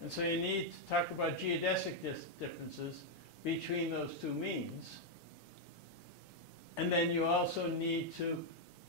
And so you need to talk about geodesic differences between those two means. And then you also need to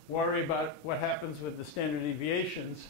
worry about what happens with the standard deviations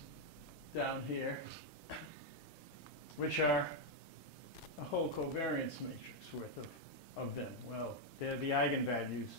down here, which are a whole covariance matrix worth of, of them. Well, they're the eigenvalues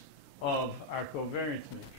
of our covariance matrix.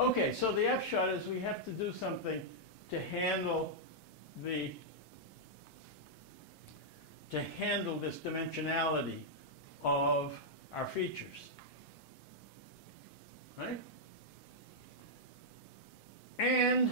Okay, so the upshot is we have to do something to handle the to handle this dimensionality of our features. Right? And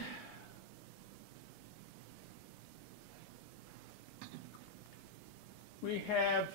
we have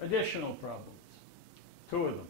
additional problems, two of them.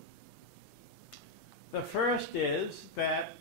The first is that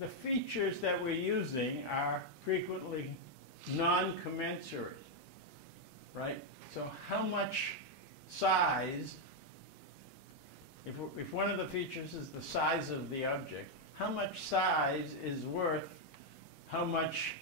the features that we're using are frequently non-commensurate, right? So how much size, if, if one of the features is the size of the object, how much size is worth how much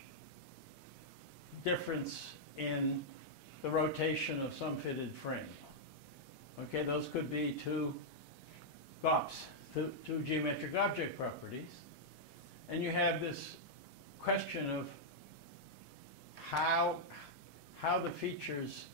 difference in the rotation of some fitted frame? Okay, those could be two GOPs, two, two geometric object properties. And you have this question of how, how the features,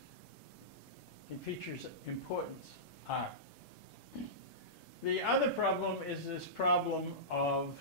in features importance are. The other problem is this problem of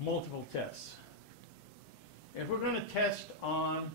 multiple tests. If we're going to test on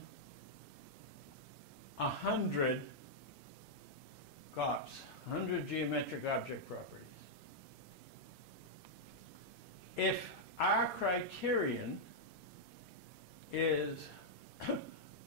a hundred GOPS, hundred geometric object properties, if our criterion is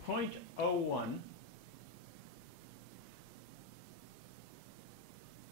0.01,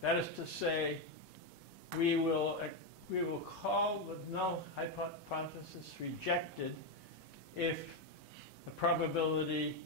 that is to say, we will, uh, we will call the null hypothesis rejected if the probability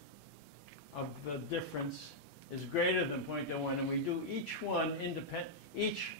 of the difference is greater than 0.01, and we do each one independent, each,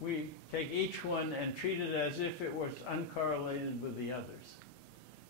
we take each one and treat it as if it was uncorrelated with the others.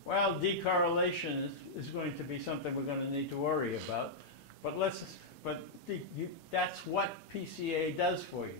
Well, decorrelation is, is going to be something we're going to need to worry about, but let's, but you, that's what PCA does for you,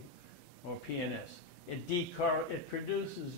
or PNS. It decor, it produces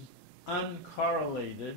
uncorrelated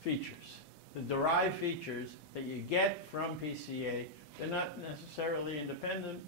features. The derived features that you get from PCA, they're not necessarily independent.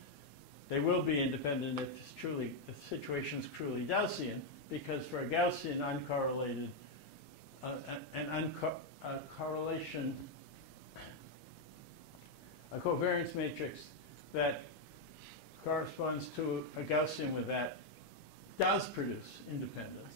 They will be independent if it's truly, the situation's truly Gaussian, because for a Gaussian uncorrelated, uh, an unco a a covariance matrix that corresponds to a Gaussian with that does produce independence.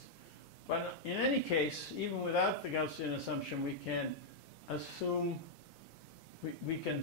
But in any case, even without the Gaussian assumption, we can assume, we, we can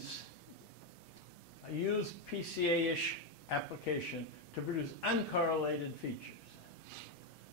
use PCA-ish application to produce uncorrelated features.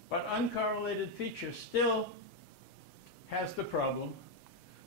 But uncorrelated features still has the problem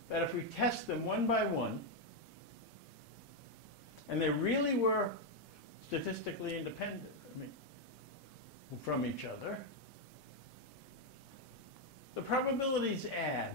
that if we test them one by one, and they really were statistically independent I mean, from each other, the probabilities add.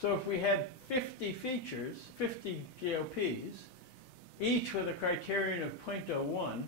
So if we had 50 features, 50 GOPs, each with a criterion of 0.01,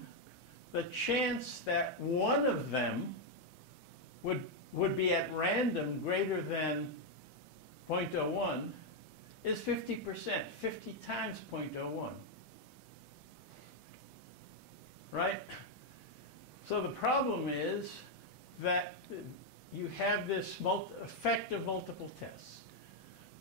the chance that one of them would would be at random greater than 0.01 is 50%, 50 times 0.01. Right? So the problem is that you have this effect of multiple tests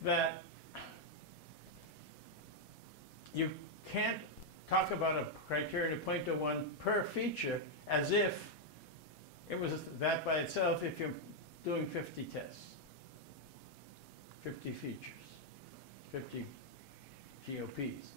that you can't talk about a criterion of 0.01 per feature as if it was that by itself if you're doing 50 tests, 50 features, 50 GOPs.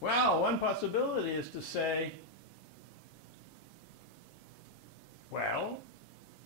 Well, one possibility is to say, well,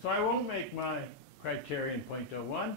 so I won't make my criterion 0.01,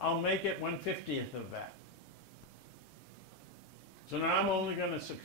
I'll make it 150th of that. So now I'm only going to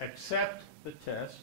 accept the test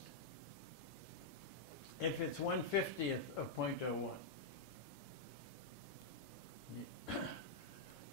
if it's 150th of 0.01.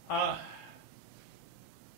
Uh,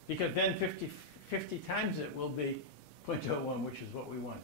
because then 50, 50 times it will be 0.01, which is what we wanted.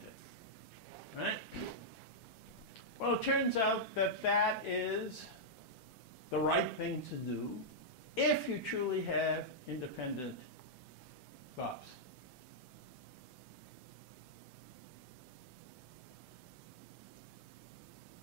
Right? Well, it turns out that that is the right thing to do if you truly have independent GOPs.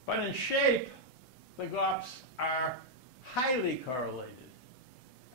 But in shape, the GOPs are highly correlated,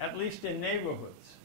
at least in neighborhoods.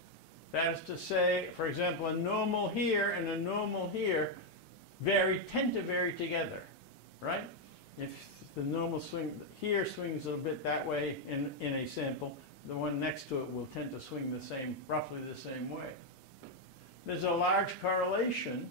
That is to say, for example, a normal here and a normal here vary, tend to vary together, right? If the normal swing here swings a bit that way in, in a sample, the one next to it will tend to swing the same, roughly the same way. There's a large correlation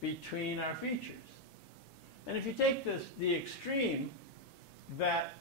between our features. And if you take this, the extreme, that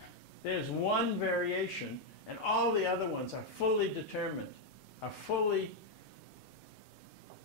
there's one variation and all the other ones are fully determined, are fully,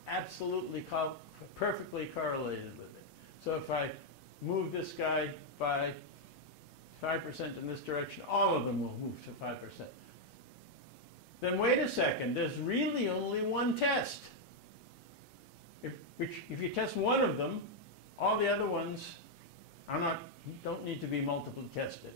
absolutely, co perfectly correlated with it. So if I move this guy by 5% in this direction, all of them will move to 5%. Then wait a second, there's really only one test. If, which, if you test one of them, all the other ones are not, don't need to be multiple tested.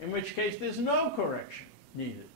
In which case there's no correction needed.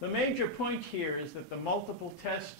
The major point here is that the multiple test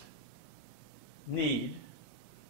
need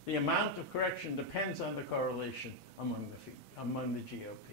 the amount of correction depends on the correlation among the, among the GOPs.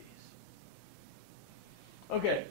Okay,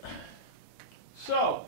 so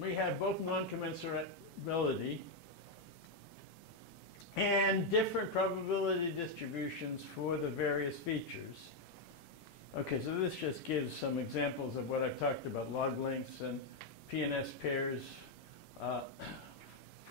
we have both non-commensurability and different probability distributions for the various features. Okay, so this just gives some examples of what I've talked about, log lengths and PNS pairs uh,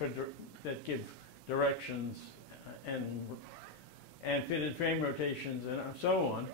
that give directions and, and fitted frame rotations and so on.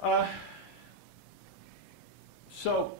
Uh, so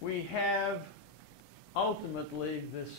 we have ultimately this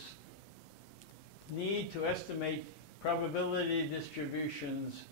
need to estimate probability distributions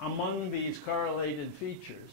among these correlated features.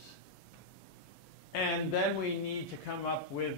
And then we need to come up with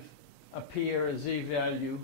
a p or a z value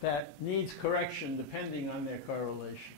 that needs correction depending on their correlation.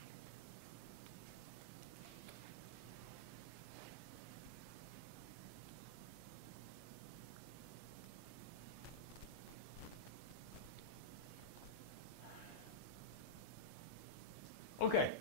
Okay.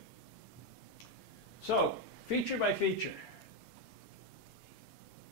So, feature by feature,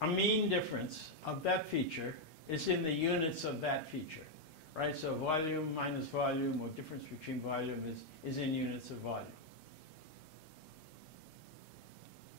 a mean difference of that feature is in the units of that feature, right? So volume minus volume, or difference between volume is, is in units of volume.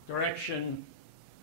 Direction,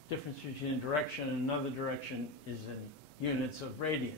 difference between direction and another direction is in units of radians,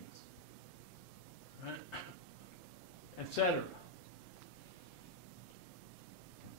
right? Etc.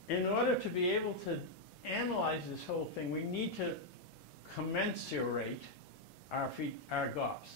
In order to be able to analyze this whole thing, we need to commensurate our, our GOPs,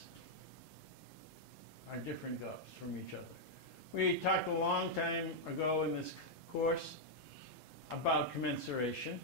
our different GOPs from each other. We talked a long time ago in this course about commensuration,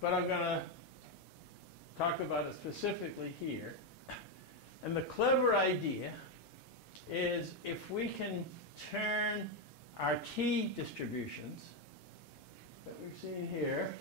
but I'm going to talk about it specifically here. And the clever idea is if we can turn our t distributions that we've seen here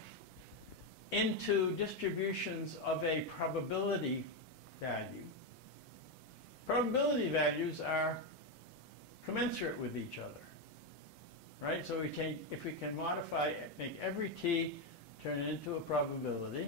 into distributions of a probability value. Probability values are commensurate with each other, right? So we can, if we can modify, make every t turn into a probability,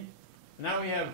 now we have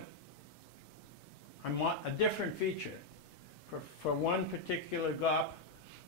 a, a different feature. For, for one particular GOP,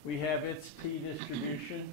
we have its t distribution,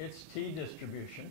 its t distribution.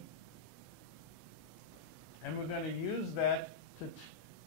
And we're going to use that to,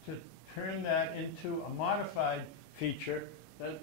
to turn that into a modified feature that,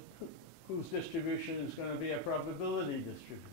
whose distribution is going to be a probability distribution.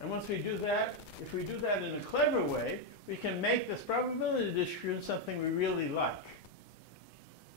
And once we do that, if we do that in a clever way, we can make this probability distribution something we really like,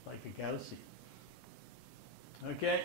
like a Gaussian. Okay?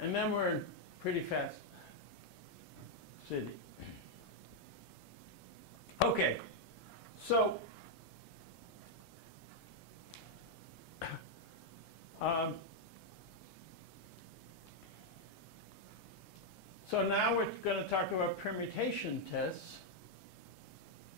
And then we're pretty fast city. Okay, so um, so now we're going to talk about permutation tests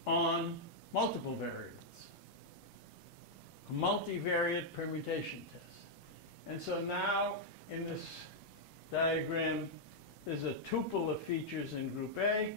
on multiple variables, a multivariate permutation test. And so now in this diagram, there's a tuple of features in group A,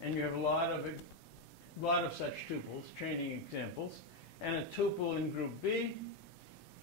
and you have a lot of a lot of such tuples, training examples, and a tuple in group B,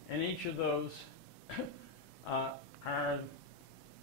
and each of those uh, are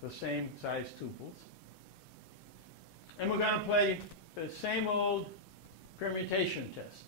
the same size tuples. And we're going to play the same old permutation test,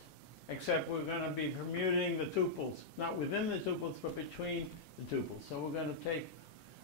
except we're going to be permuting the tuples, not within the tuples, but between the tuples. So we're going to take,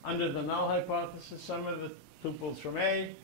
under the null hypothesis, some of the tuples from A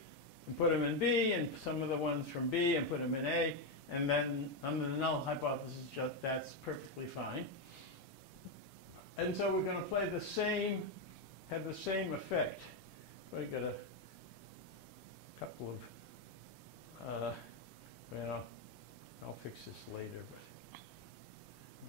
and put them in B, and some of the ones from B and put them in A, and then under the null hypothesis, just that's perfectly fine. And so we're going to play the same, have the same effect. We've got a couple of, uh, well, I'll fix this later, but,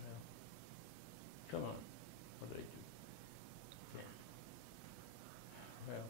well, come on, what did I do? Yeah. Well,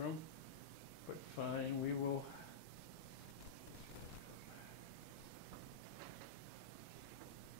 from, but fine, we will.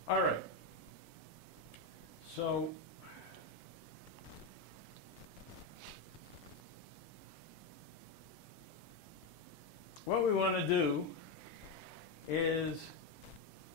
All right. So. What we want to do is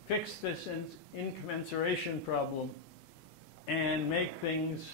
fix this in- incommensuration problem and make things,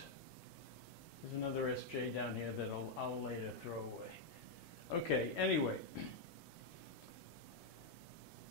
there's another SJ down here that I'll, I'll later throw away. Okay, anyway.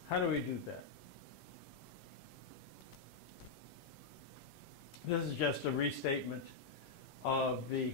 How do we do that? This is just a restatement of the,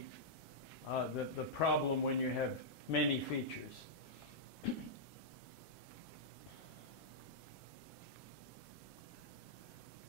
uh, the, the problem when you have many features.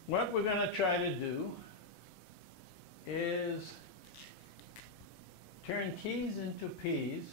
What we're going to try to do is turn t's into p's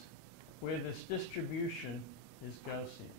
where this distribution is Gaussian.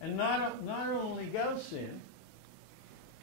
And not, not only Gaussian,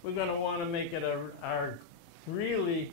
we're going to want to make it a, our really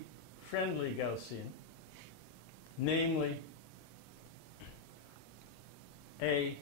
friendly Gaussian, namely a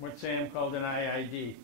what Sam called an IID,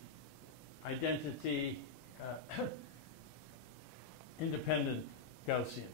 identity uh, independent Gaussian.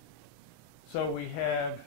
So we have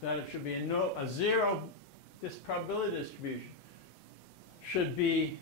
that it should be a, no, a zero, this probability distribution should be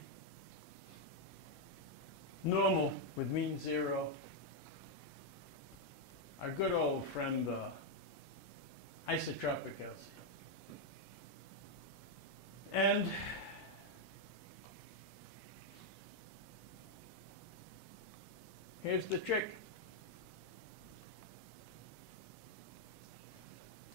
normal with mean zero. Our good old friend, uh, the isotropic Gaussian. And here's the trick.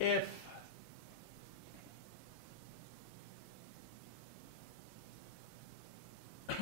If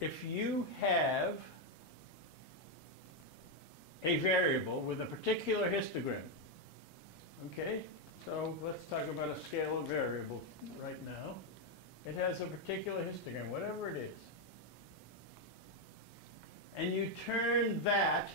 if you have a variable with a particular histogram, okay? So let's talk about a scalar variable right now. It has a particular histogram, whatever it is. And you turn that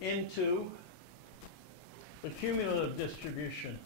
into the cumulative distribution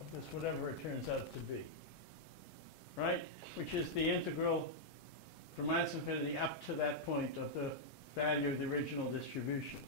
of this whatever it turns out to be. Right? Which is the integral from minus infinity up to that point of the value of the original distribution.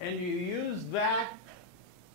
And you use that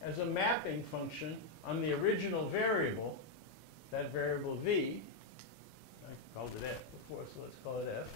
as a mapping function on the original variable, that variable v, I called it f before, so let's call it f.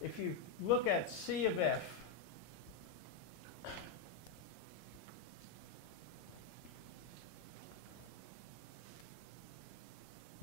If you look at c of f,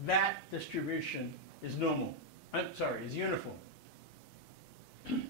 that distribution is normal. I'm sorry, is uniform.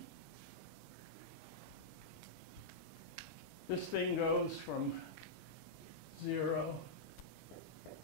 this thing goes from 0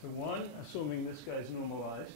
to 1, assuming this guy's normalized.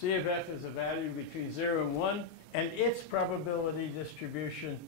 C of f is a value between 0 and 1, and its probability distribution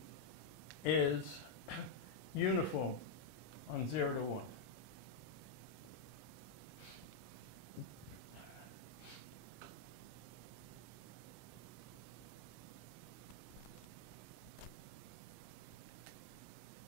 is uniform on 0 to 1.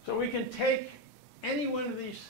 So we can take any one of these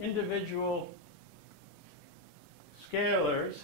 individual scalars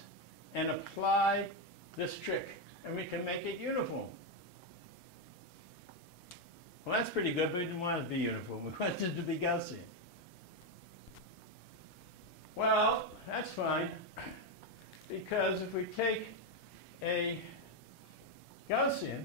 and apply this trick, and we can make it uniform. Well, that's pretty good, but we didn't want it to be uniform. We wanted it to be Gaussian. Well, that's fine, because if we take a Gaussian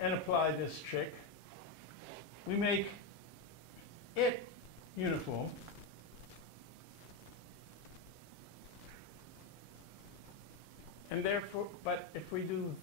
and apply this trick, we make it uniform. And therefore, but if we do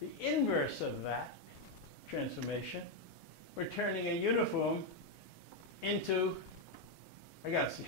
the inverse of that transformation, we're turning a uniform into a Gaussian.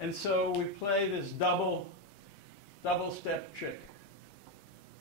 And so we play this double, double step trick,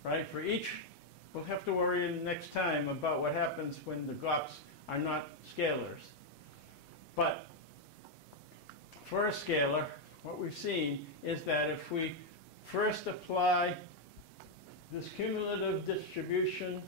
right? For each We'll have to worry next time about what happens when the GOPs are not scalars. But for a scalar, what we've seen is that if we first apply this cumulative distribution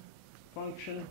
function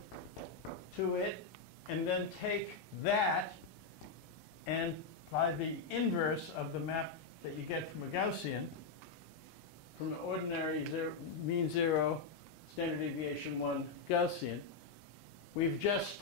to it, and then take that and by the inverse of the map that you get from a Gaussian, from an ordinary zero, mean zero, standard deviation one Gaussian, we've just,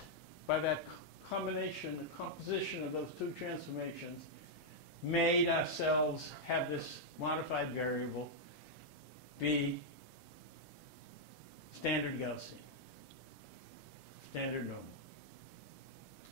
by that combination, the composition of those two transformations, made ourselves have this modified variable be standard Gaussian, standard normal.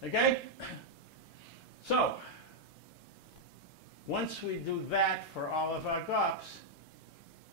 Okay? So, once we do that for all of our GOPs,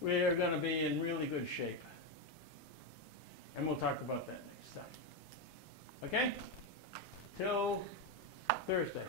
we are going to be in really good shape. And we'll talk about that next time. Okay? Till Thursday.